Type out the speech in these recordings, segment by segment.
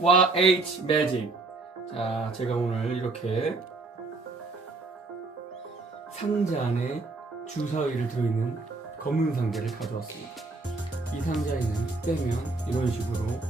YH 매직. 자, 제가 오늘 이렇게 상자 안에 주사위를 들어있는 검은 상자를 가져왔습니다. 이 상자에는 빼면 이런 식으로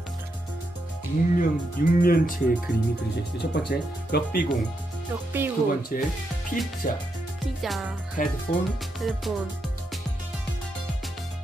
육면, 육면체의 그림이 그려져 있어요. 첫 번째, 역비공. 두 역비고 번째, 피자, 피자 헤드폰, 핸드폰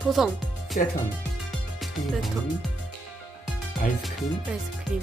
도성 세턴, 세턴. 아이스크림, 아이스크림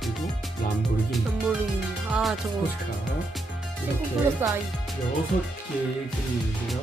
그리고 람보르기니, 람보르기니 아 저거 세고 이렇게 플러스 아이 여섯 개의 그림인데요.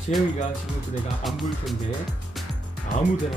재영이가 지금부터 내가 안볼 텐데 아무 데나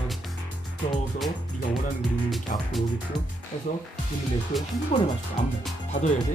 넣어서 네가 원하는 그림을 이렇게 앞으로 오겠죠? 해서 그림을 그한 번에 맞춰 안 봐. 받아야 돼.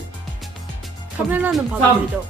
카메라는 되죠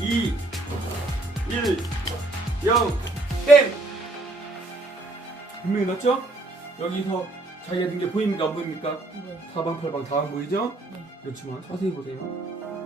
2 1 0 땡! 분명히 넣었죠? 여기서 자기가 든 게 보입니까? 안 보입니까? 네. 사방팔방 다 안 보이죠? 네. 그렇지만 자세히 보세요.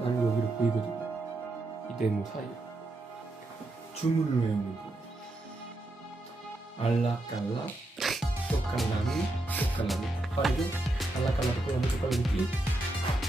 나는 여기를 보이거든요. 이 네모 사이. 주문을 외우는 거. 알라깔라, 쪽갈라미, 쪽갈라미. 빠르게 알라깔라, 쪽갈라미, 쪽갈라미 끼.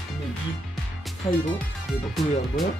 그러면 이 사이로 그래도 보여요, 안 보여?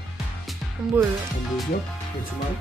안 보여요 안 보이죠? 그렇지만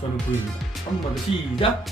저는 보입니다. 한 번만 더 시작.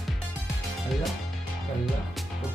알라, 깔라,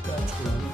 쪽갈라미,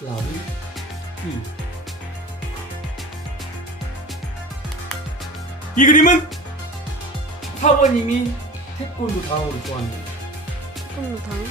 쪽갈라미 끼. 이 그림은 사모님이 태권도 다음으로 좋아하는 콩누탕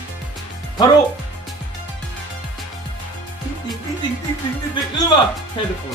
바로 띵띵띵띵띵띵띵 음악 헤드폰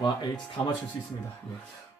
와 H 다 맞출 수 있습니다. 예.